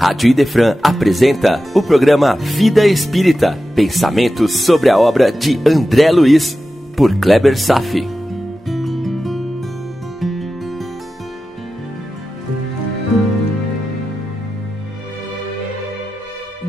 Rádio Idefran apresenta o programa Vida Espírita, pensamentos sobre a obra de André Luiz, por Kleber Safi.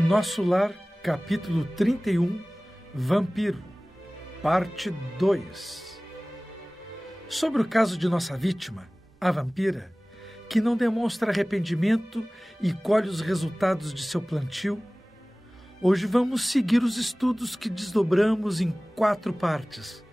Nosso Lar, capítulo 31, Vampiro, parte 2. Sobre o caso de nossa vítima, a vampira, que não demonstra arrependimento e colhe os resultados de seu plantio, hoje vamos seguir os estudos que desdobramos em quatro partes,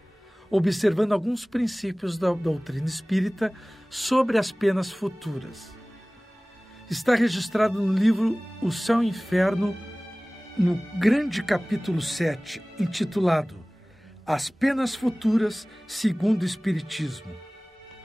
observando alguns princípios da doutrina espírita sobre as penas futuras. Está registrado no livro O Céu e o Inferno, no grande capítulo 7, intitulado As Penas Futuras segundo o Espiritismo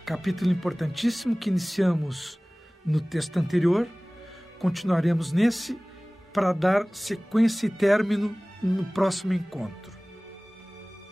capítulo importantíssimo que iniciamos no texto anterior. Continuaremos nesse para dar sequência e término no próximo encontro.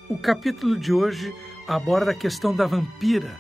O capítulo de hoje aborda a questão da vampira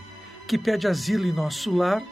que pede asilo em nosso lar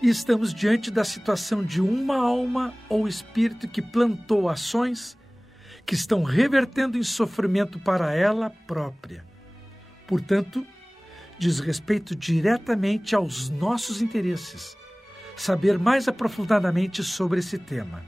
e estamos diante da situação de uma alma ou espírito que plantou ações que estão revertendo em sofrimento para ela própria. Portanto, diz respeito diretamente aos nossos interesses. Saber mais aprofundadamente sobre esse tema.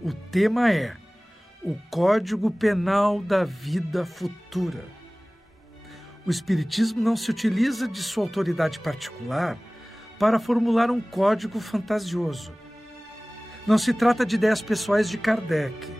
O tema é o Código Penal da Vida Futura. O Espiritismo não se utiliza de sua autoridade particular para formular um código fantasioso. Não se trata de ideias pessoais de Kardec.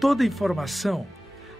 Toda informação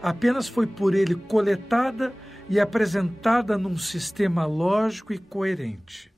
apenas foi por ele coletada e apresentada num sistema lógico e coerente.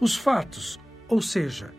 Os fatos, ou seja,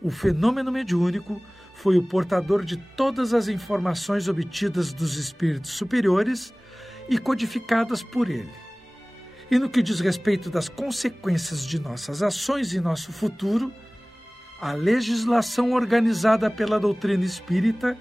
o fenômeno mediúnico, foi o portador de todas as informações obtidas dos espíritos superiores e codificadas por ele. E no que diz respeito das consequências de nossas ações e nosso futuro, a legislação organizada pela doutrina espírita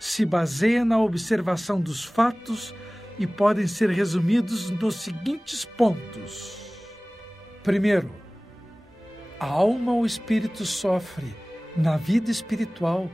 se baseia na observação dos fatos e podem ser resumidos nos seguintes pontos. Primeiro, a alma ou espírito sofre, na vida espiritual,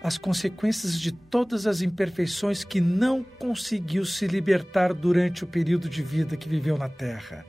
as consequências de todas as imperfeições que não conseguiu se libertar durante o período de vida que viveu na Terra.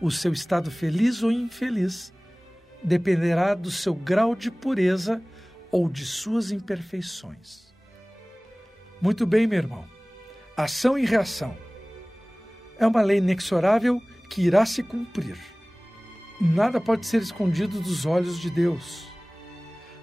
O seu estado feliz ou infeliz dependerá do seu grau de pureza ou de suas imperfeições. Muito bem, meu irmão. Ação e reação. É uma lei inexorável que irá se cumprir. Nada pode ser escondido dos olhos de Deus.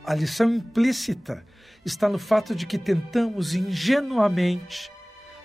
A lição implícita está no fato de que tentamos ingenuamente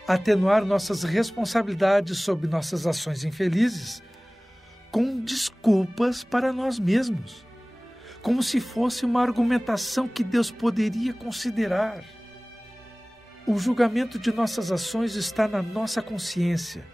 atenuar nossas responsabilidades sobre nossas ações infelizes com desculpas para nós mesmos, como se fosse uma argumentação que Deus poderia considerar. O julgamento de nossas ações está na nossa consciência.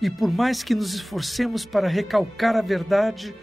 E por mais que nos esforcemos para recalcar a verdade,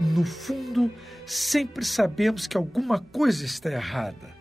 no fundo sempre sabemos que alguma coisa está errada.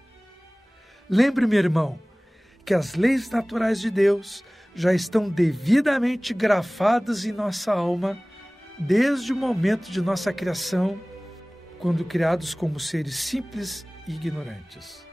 Lembre, meu irmão, que as leis naturais de Deus já estão devidamente grafadas em nossa alma desde o momento de nossa criação, quando criados como seres simples e ignorantes.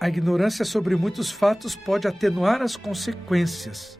A ignorância sobre muitos fatos pode atenuar as consequências,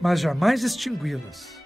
mas jamais extingui-las.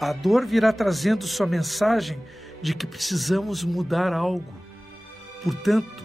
A dor virá trazendo sua mensagem de que precisamos mudar algo. Portanto,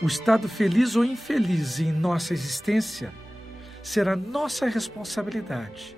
o estado feliz ou infeliz em nossa existência será nossa responsabilidade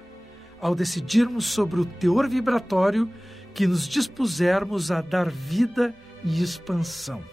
ao decidirmos sobre o teor vibratório que nos dispusermos a dar vida e expansão.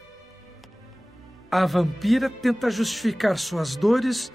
A vampira tenta justificar suas dores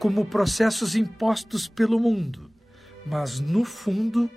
como processos impostos pelo mundo, mas no fundo,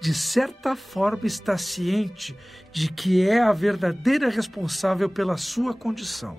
de certa forma, está ciente de que é a verdadeira responsável pela sua condição.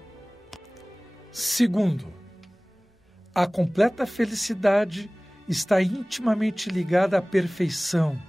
Segundo, a completa felicidade está intimamente ligada à perfeição,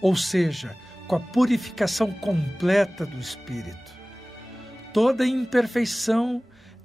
ou seja, com a purificação completa do espírito. Toda imperfeição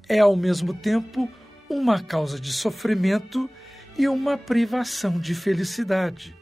é, ao mesmo tempo, uma causa de sofrimento e uma privação de felicidade.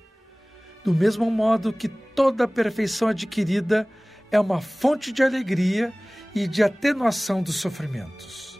Do mesmo modo que toda perfeição adquirida é uma fonte de alegria e de atenuação dos sofrimentos.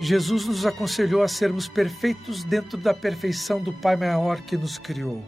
Jesus nos aconselhou a sermos perfeitos dentro da perfeição do Pai maior que nos criou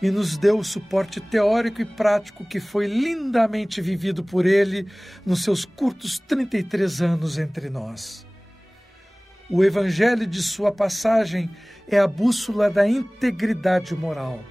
e nos deu o suporte teórico e prático que foi lindamente vivido por ele nos seus curtos 33 anos entre nós. O evangelho de sua passagem é a bússola da integridade moral,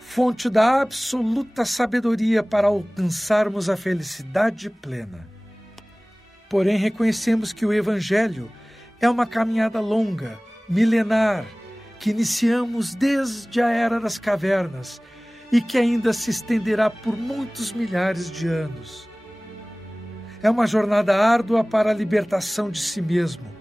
fonte da absoluta sabedoria para alcançarmos a felicidade plena. Porém, reconhecemos que o evangelho é uma caminhada longa, milenar, que iniciamos desde a era das cavernas e que ainda se estenderá por muitos milhares de anos. É uma jornada árdua para a libertação de si mesmo,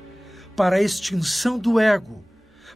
para a extinção do ego,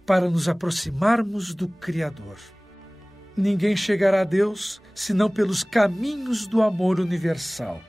para nos aproximarmos do Criador. Ninguém chegará a Deus senão pelos caminhos do amor universal.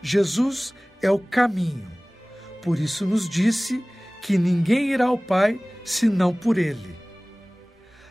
Jesus é o caminho, por isso nos disse que ninguém irá ao Pai senão por ele.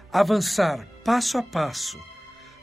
Avançar passo a passo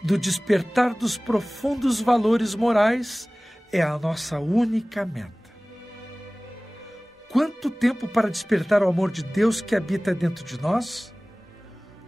do despertar dos profundos valores morais é a nossa única meta. Quanto tempo para despertar o amor de Deus que habita dentro de nós?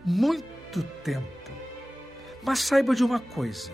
Muito tempo. Mas saiba de uma coisa: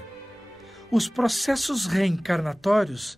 os processos reencarnatórios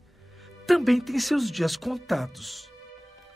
também têm seus dias contados.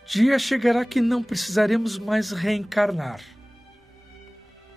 Dia chegará que não precisaremos mais reencarnar.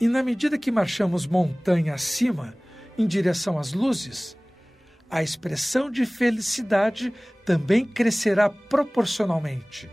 E na medida que marchamos montanha acima, em direção às luzes, a expressão de felicidade também crescerá proporcionalmente.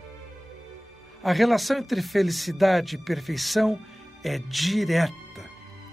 A relação entre felicidade e perfeição é direta.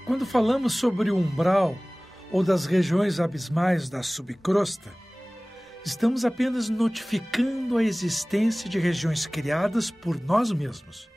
Quando falamos sobre o umbral ou das regiões abismais da subcrosta, estamos apenas notificando a existência de regiões criadas por nós mesmos,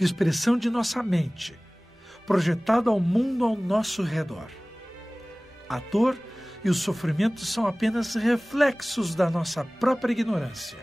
expressão de nossa mente, projetada ao mundo ao nosso redor. A dor e o sofrimento são apenas reflexos da nossa própria ignorância,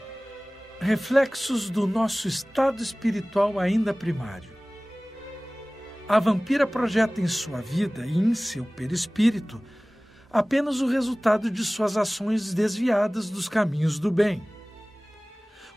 reflexos do nosso estado espiritual ainda primário. A vampira projeta em sua vida e em seu perispírito apenas o resultado de suas ações desviadas dos caminhos do bem.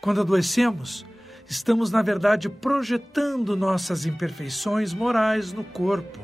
Quando adoecemos, estamos, na verdade, projetando nossas imperfeições morais no corpo,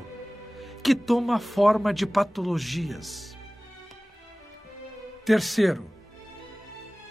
que toma a forma de patologias. Terceiro,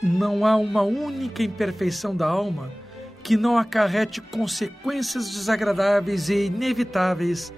não há uma única imperfeição da alma que não acarrete consequências desagradáveis e inevitáveis,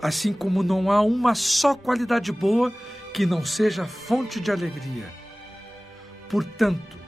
assim como não há uma só qualidade boa que não seja fonte de alegria. Portanto,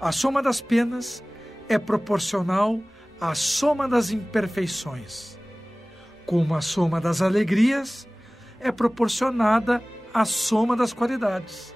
a soma das penas é proporcional à soma das imperfeições, como a soma das alegrias é proporcionada à soma das qualidades.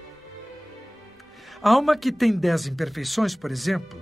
A alma que tem dez imperfeições, por exemplo,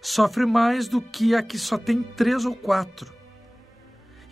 sofre mais do que a que só tem três ou quatro.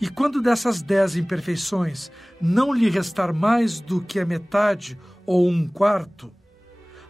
E quando dessas dez imperfeições não lhe restar mais do que a metade ou um quarto,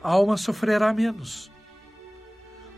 a alma sofrerá menos.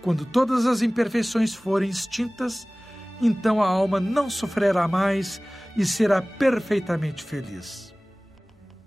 Quando todas as imperfeições forem extintas, então a alma não sofrerá mais e será perfeitamente feliz.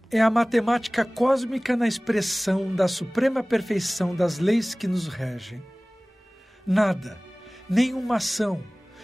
É a matemática cósmica na expressão da suprema perfeição das leis que nos regem. Nada, nenhuma ação,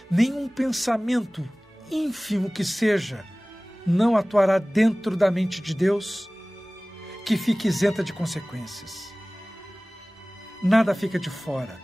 nenhum pensamento ínfimo que seja, não atuará dentro da mente de Deus, que fique isenta de consequências. Nada fica de fora.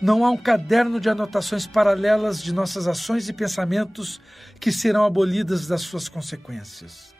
Não há um caderno de anotações paralelas de nossas ações e pensamentos que serão abolidas das suas consequências.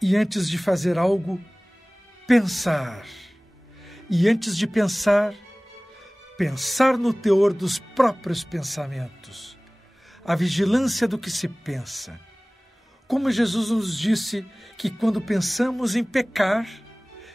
E antes de fazer algo, pensar. E antes de pensar, pensar no teor dos próprios pensamentos a vigilância do que se pensa. Como Jesus nos disse que quando pensamos em pecar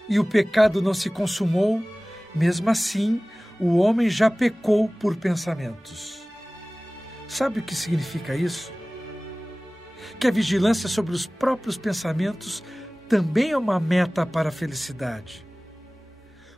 e o pecado não se consumou, mesmo assim o homem já pecou por pensamentos. Sabe o que significa isso? Que a vigilância sobre os próprios pensamentos também é uma meta para a felicidade.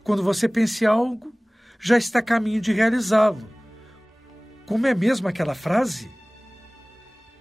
Quando você pensa em algo, já está a caminho de realizá-lo. Como é mesmo aquela frase?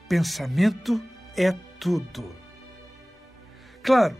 Pensamento é tudo. Claro,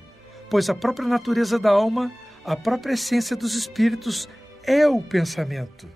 pois a própria natureza da alma, a própria essência dos espíritos é o pensamento.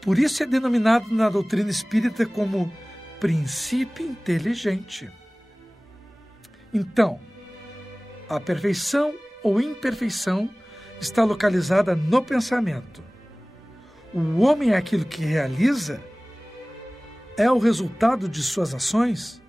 Por isso é denominado na doutrina espírita como princípio inteligente. Então, a perfeição ou imperfeição está localizada no pensamento. O homem é aquilo que realiza, é o resultado de suas ações.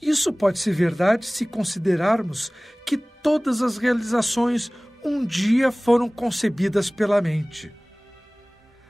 Isso pode ser verdade se considerarmos que todas as realizações um dia foram concebidas pela mente.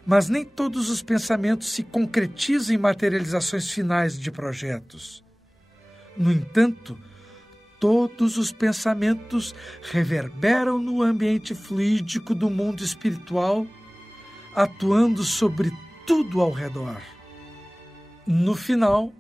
Mas nem todos os pensamentos se concretizam em materializações finais de projetos. No entanto, todos os pensamentos reverberam no ambiente fluídico do mundo espiritual, atuando sobre tudo ao redor. No final,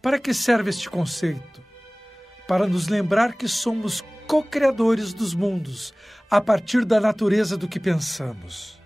para que serve este conceito? Para nos lembrar que somos co-criadores dos mundos a partir da natureza do que pensamos.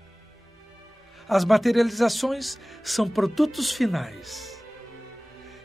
As materializações são produtos finais.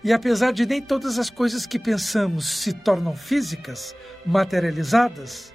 E apesar de nem todas as coisas que pensamos se tornam físicas, materializadas,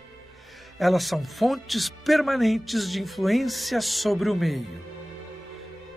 elas são fontes permanentes de influência sobre o meio.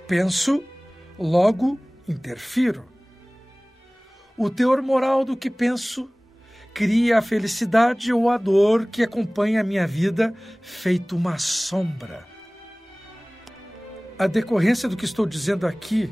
Penso, logo interfiro. O teor moral do que penso cria a felicidade ou a dor que acompanha a minha vida, feito uma sombra. A decorrência do que estou dizendo aqui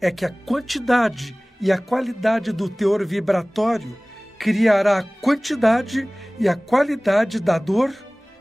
é que a quantidade e a qualidade do teor vibratório criará a quantidade e a qualidade da dor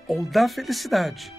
ou da felicidade,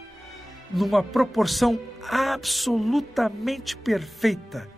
numa proporção absolutamente perfeita,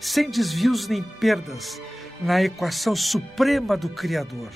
sem desvios nem perdas, na equação suprema do Criador.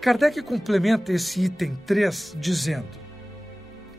Kardec complementa esse item 3 dizendo: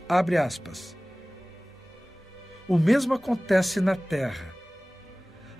abre aspas. O mesmo acontece na Terra.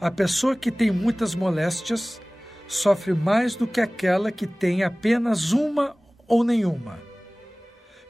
A pessoa que tem muitas moléstias sofre mais do que aquela que tem apenas uma ou nenhuma.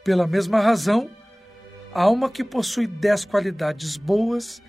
Pela mesma razão, a alma que possui dez qualidades boas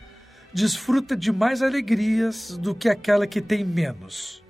desfruta de mais alegrias do que aquela que tem menos.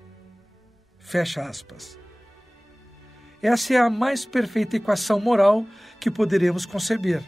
Fecha aspas. Essa é a mais perfeita equação moral que poderemos conceber,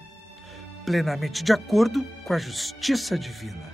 plenamente de acordo com a justiça divina.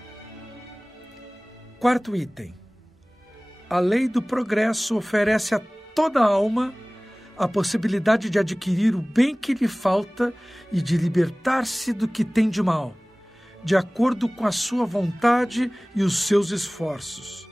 Quarto item. A lei do progresso oferece a toda alma a possibilidade de adquirir o bem que lhe falta e de libertar-se do que tem de mal, de acordo com a sua vontade e os seus esforços.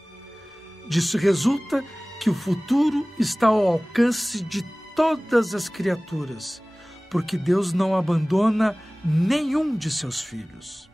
Disso resulta que o futuro está ao alcance de todas as criaturas, porque Deus não abandona nenhum de seus filhos.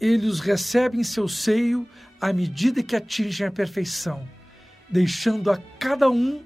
Ele os recebe em seu seio à medida que atingem a perfeição, deixando a cada um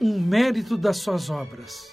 um mérito das suas obras.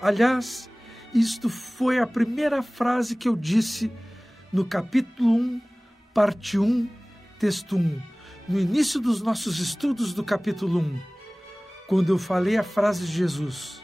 Aliás, isto foi a primeira frase que eu disse no capítulo 1, parte 1, texto 1 no início dos nossos estudos do capítulo 1, quando eu falei a frase de Jesus: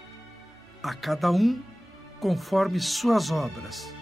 A cada um conforme suas obras.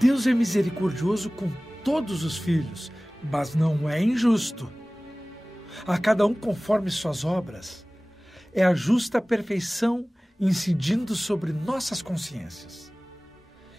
Deus é misericordioso com todos os filhos, mas não é injusto. A cada um conforme suas obras. É a justa perfeição incidindo sobre nossas consciências.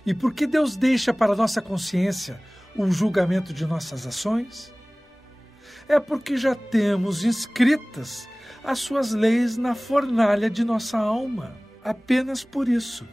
E por que Deus deixa para nossa consciência o julgamento de nossas ações? é porque já temos inscritas as suas leis na fornalha de nossa alma. Apenas por isso.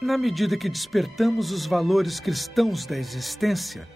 Na medida que despertamos os valores cristãos da existência,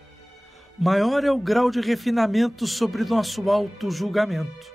maior é o grau de refinamento sobre nosso auto-julgamento.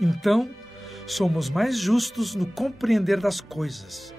Então, somos mais justos no compreender das coisas.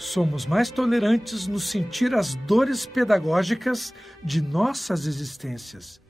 Somos mais tolerantes no sentir as dores pedagógicas de nossas existências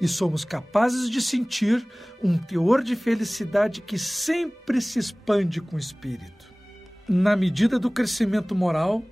e somos capazes de sentir um teor de felicidade que sempre se expande com o espírito. Na medida do crescimento moral,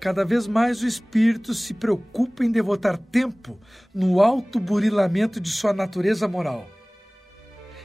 cada vez mais o espírito se preocupa em devotar tempo no alto burilamento de sua natureza moral.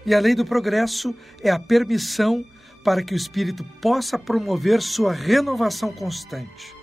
E a lei do progresso é a permissão para que o espírito possa promover sua renovação constante.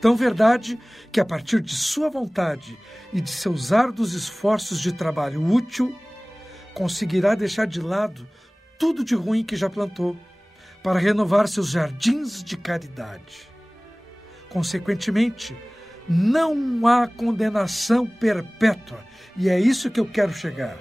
Tão verdade que, a partir de sua vontade e de seus árduos esforços de trabalho útil, conseguirá deixar de lado tudo de ruim que já plantou, para renovar seus jardins de caridade. Consequentemente, não há condenação perpétua, e é isso que eu quero chegar.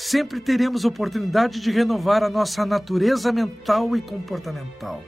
Sempre teremos oportunidade de renovar a nossa natureza mental e comportamental.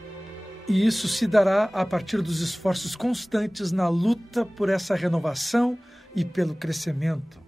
E isso se dará a partir dos esforços constantes na luta por essa renovação e pelo crescimento.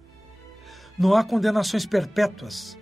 Não há condenações perpétuas,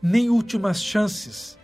nem últimas chances.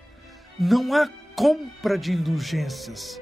Não há compra de indulgências.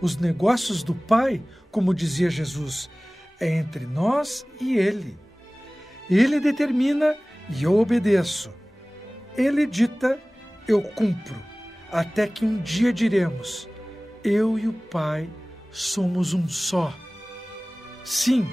Os negócios do Pai, como dizia Jesus, é entre nós e Ele. Ele determina e eu obedeço. Ele dita, eu cumpro, até que um dia diremos: Eu e o Pai somos um só. Sim,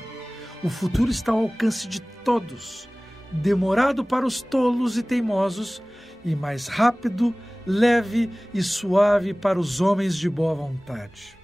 o futuro está ao alcance de todos, demorado para os tolos e teimosos, e mais rápido, leve e suave para os homens de boa vontade.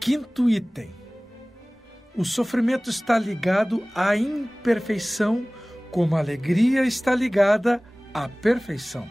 Quinto item. O sofrimento está ligado à imperfeição, como a alegria está ligada à perfeição.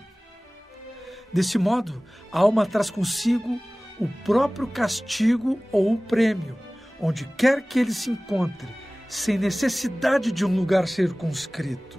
Desse modo, a alma traz consigo o próprio castigo ou o prêmio, onde quer que ele se encontre, sem necessidade de um lugar circunscrito.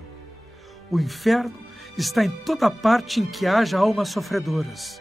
O inferno está em toda parte em que haja almas sofredoras,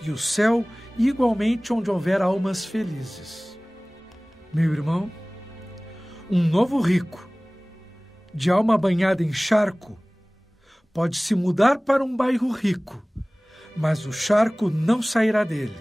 e o céu igualmente onde houver almas felizes. Meu irmão, um novo rico, de alma banhada em charco, pode se mudar para um bairro rico, mas o charco não sairá dele.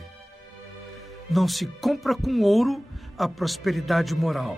Não se compra com ouro a prosperidade moral.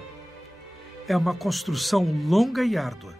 É uma construção longa e árdua.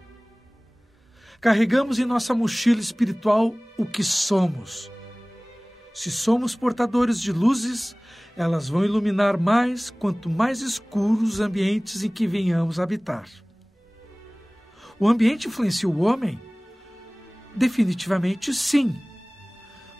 Carregamos em nossa mochila espiritual o que somos. Se somos portadores de luzes, elas vão iluminar mais quanto mais escuros os ambientes em que venhamos habitar. O ambiente influencia o homem? Definitivamente sim.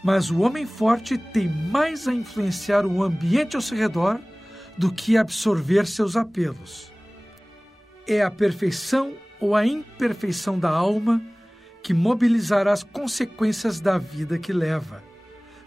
Mas o homem forte tem mais a influenciar o ambiente ao seu redor do que absorver seus apelos. É a perfeição ou a imperfeição da alma que mobilizará as consequências da vida que leva,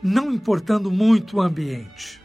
não importando muito o ambiente.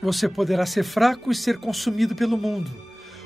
Você poderá ser fraco e ser consumido pelo mundo,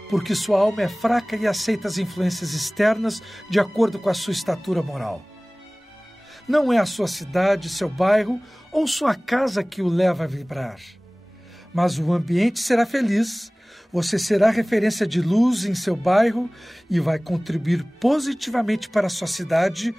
porque sua alma é fraca e aceita as influências externas de acordo com a sua estatura moral. Não é a sua cidade, seu bairro ou sua casa que o leva a vibrar mas o ambiente será feliz. Você será referência de luz em seu bairro e vai contribuir positivamente para a sua cidade,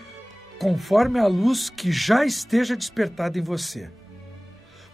conforme a luz que já esteja despertada em você.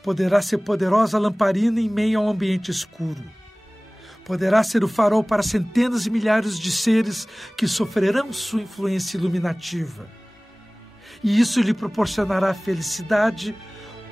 Poderá ser poderosa lamparina em meio a um ambiente escuro. Poderá ser o farol para centenas e milhares de seres que sofrerão sua influência iluminativa. E isso lhe proporcionará felicidade,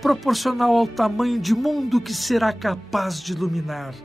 proporcional ao tamanho de mundo que será capaz de iluminar.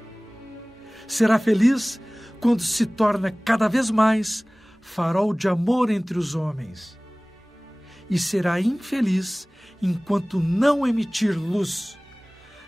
Será feliz quando se torna cada vez mais farol de amor entre os homens. E será infeliz enquanto não emitir luz.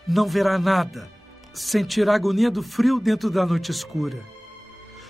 Não verá nada, sentirá a agonia do frio dentro da noite escura.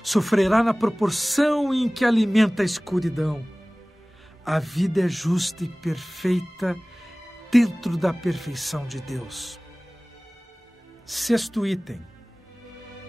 Sofrerá na proporção em que alimenta a escuridão. A vida é justa e perfeita dentro da perfeição de Deus. Sexto item: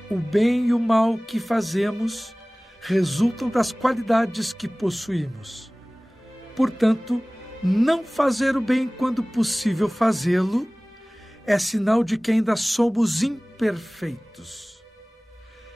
o bem e o mal que fazemos resultam das qualidades que possuímos. Portanto, não fazer o bem quando possível fazê-lo é sinal de que ainda somos imperfeitos.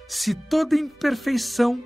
Se toda imperfeição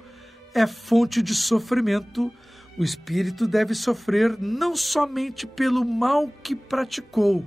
é fonte de sofrimento, o espírito deve sofrer não somente pelo mal que praticou,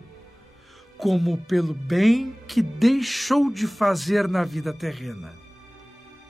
como pelo bem que deixou de fazer na vida terrena.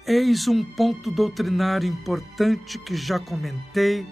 Eis um ponto doutrinário importante que já comentei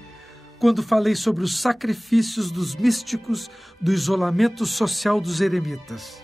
quando falei sobre os sacrifícios dos místicos do isolamento social dos eremitas.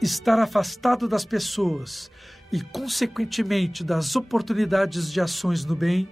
Estar afastado das pessoas e, consequentemente, das oportunidades de ações no bem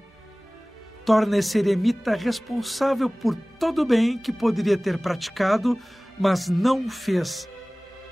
torna esse eremita responsável por todo o bem que poderia ter praticado, mas não o fez,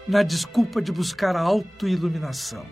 na desculpa de buscar a autoiluminação.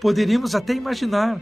Poderíamos até imaginar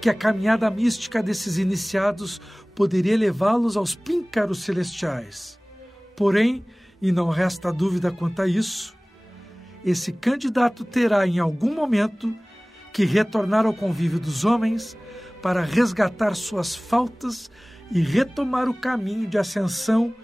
que a caminhada mística desses iniciados poderia levá-los aos píncaros celestiais. Porém, e não resta dúvida quanto a isso, esse candidato terá em algum momento que retornar ao convívio dos homens para resgatar suas faltas e retomar o caminho de ascensão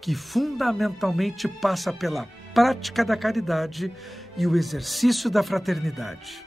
que fundamentalmente passa pela prática da caridade e o exercício da fraternidade.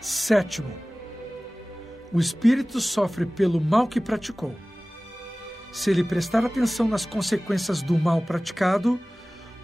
Sétimo, o espírito sofre pelo mal que praticou. Se ele prestar atenção nas consequências do mal praticado,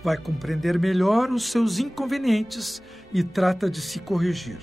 vai compreender melhor os seus inconvenientes e trata de se corrigir.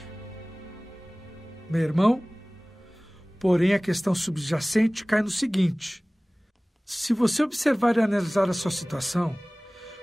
Meu irmão, porém a questão subjacente cai no seguinte: se você observar e analisar a sua situação,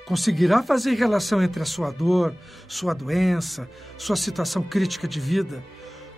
conseguirá fazer relação entre a sua dor, sua doença, sua situação crítica de vida,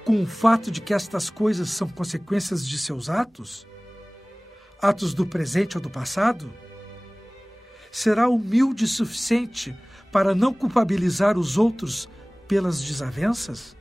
com o fato de que estas coisas são consequências de seus atos? Atos do presente ou do passado? Será humilde o suficiente para não culpabilizar os outros pelas desavenças?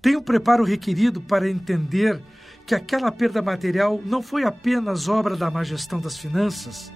Tem o preparo requerido para entender que aquela perda material não foi apenas obra da má gestão das finanças,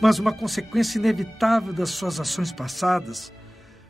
mas uma consequência inevitável das suas ações passadas,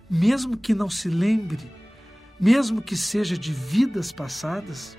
mesmo que não se lembre, mesmo que seja de vidas passadas?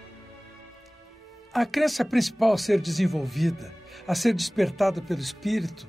A crença principal a ser desenvolvida, a ser despertada pelo espírito,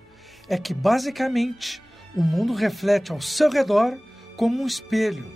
é que basicamente o mundo reflete ao seu redor como um espelho.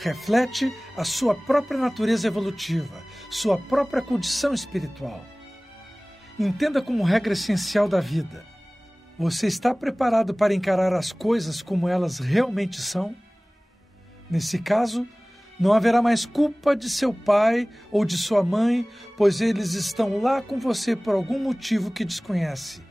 Reflete a sua própria natureza evolutiva, sua própria condição espiritual. Entenda como regra essencial da vida você está preparado para encarar as coisas como elas realmente são? Nesse caso, não haverá mais culpa de seu pai ou de sua mãe, pois eles estão lá com você por algum motivo que desconhece.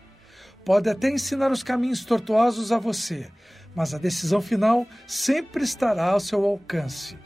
Pode até ensinar os caminhos tortuosos a você, mas a decisão final sempre estará ao seu alcance.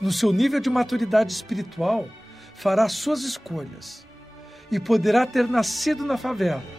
No seu nível de maturidade espiritual, fará suas escolhas e poderá ter nascido na favela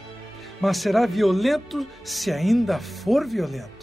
mas será violento se ainda for violento,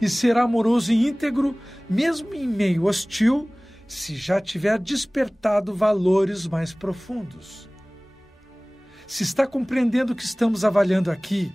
e será amoroso e íntegro, mesmo em meio hostil, se já tiver despertado valores mais profundos. Se está compreendendo o que estamos avaliando aqui,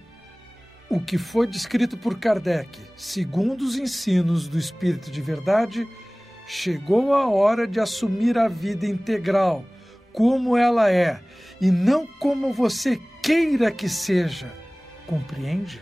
o que foi descrito por Kardec, segundo os ensinos do Espírito de Verdade, chegou a hora de assumir a vida integral, como ela é, e não como você queira que seja. Compreende?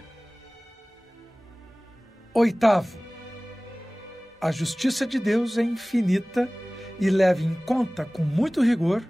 Oitavo, a justiça de Deus é infinita e leva em conta com muito rigor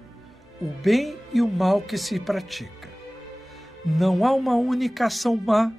o bem e o mal que se pratica. Não há uma única ação má,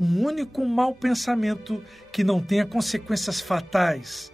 um único mau pensamento que não tenha consequências fatais,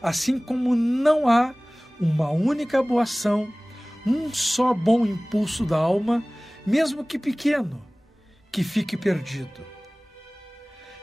assim como não há uma única boa ação, um só bom impulso da alma, mesmo que pequeno, que fique perdido.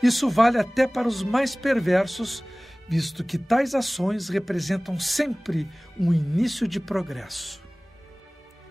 Isso vale até para os mais perversos, visto que tais ações representam sempre um início de progresso.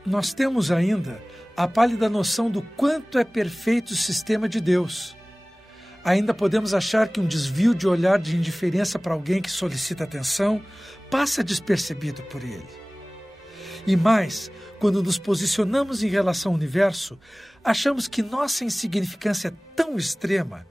Nós temos ainda a pálida noção do quanto é perfeito o sistema de Deus. Ainda podemos achar que um desvio de olhar de indiferença para alguém que solicita atenção passa despercebido por ele. E mais, quando nos posicionamos em relação ao universo, achamos que nossa insignificância é tão extrema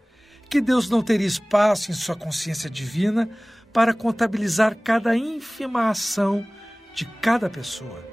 que Deus não teria espaço em sua consciência divina para contabilizar cada ínfima ação de cada pessoa.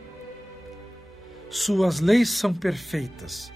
Suas leis são perfeitas.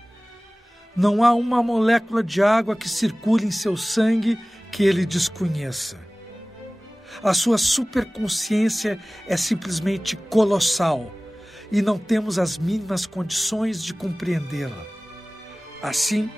Não há uma molécula de água que circule em seu sangue que ele desconheça. A sua superconsciência é simplesmente colossal e não temos as mínimas condições de compreendê-la. Assim,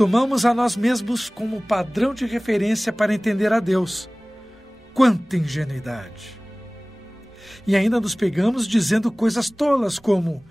tomamos a nós mesmos como padrão de referência para entender a Deus. Quanta ingenuidade! E ainda nos pegamos dizendo coisas tolas como: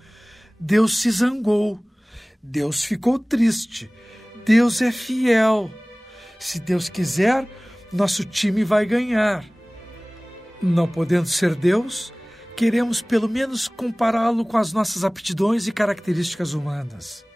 Deus se zangou, Deus ficou triste, Deus é fiel. Se Deus quiser, nosso time vai ganhar. Não podendo ser Deus, queremos pelo menos compará-lo com as nossas aptidões e características humanas.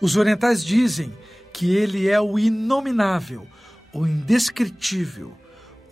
Os orientais dizem que ele é o inominável, o indescritível,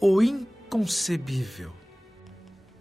o inconcebível.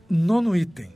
Nono item.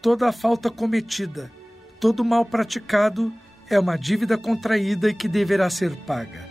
Toda falta cometida, todo mal praticado é uma dívida contraída e que deverá ser paga.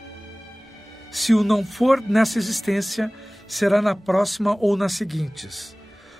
Se o não for nessa existência, será na próxima ou nas seguintes,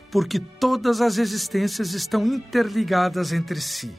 porque todas as existências estão interligadas entre si.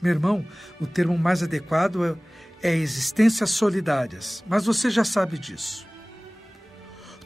Meu irmão, o termo mais adequado é, é existências solidárias, mas você já sabe disso.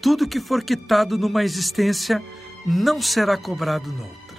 Tudo que for quitado numa existência não será cobrado noutra.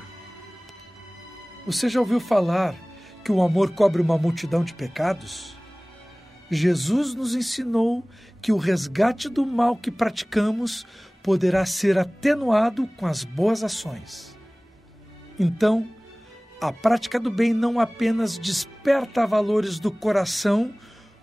Você já ouviu falar que o amor cobre uma multidão de pecados? Jesus nos ensinou que o resgate do mal que praticamos poderá ser atenuado com as boas ações. Então, a prática do bem não apenas desperta valores do coração,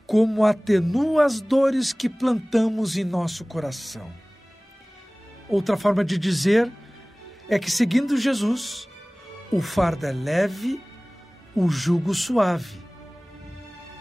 como atenua as dores que plantamos em nosso coração. Outra forma de dizer é que, seguindo Jesus, o fardo é leve, o jugo suave.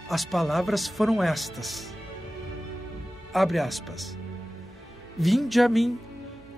As palavras foram estas. Abre aspas. Vinde a mim,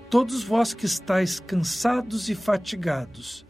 todos vós que estáis cansados e fatigados,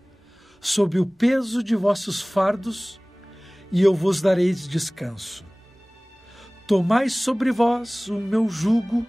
sob o peso de vossos fardos, e eu vos darei descanso. Tomai sobre vós o meu jugo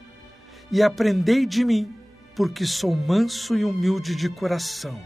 e aprendei de mim, porque sou manso e humilde de coração,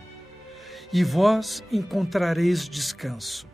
e vós encontrareis descanso.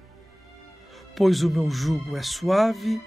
Pois o meu jugo é suave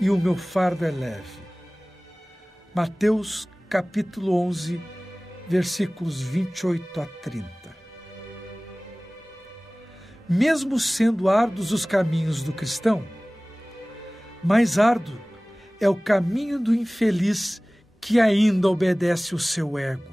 e o meu fardo é leve. Mateus capítulo 11, versículos 28 a 30 mesmo sendo árduos os caminhos do cristão, mais árduo é o caminho do infeliz que ainda obedece o seu ego.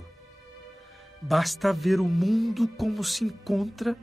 Basta ver o mundo como se encontra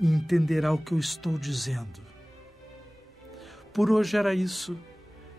e entenderá o que eu estou dizendo. Por hoje era isso.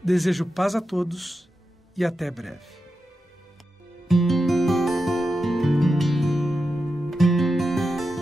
Desejo paz a todos e até breve.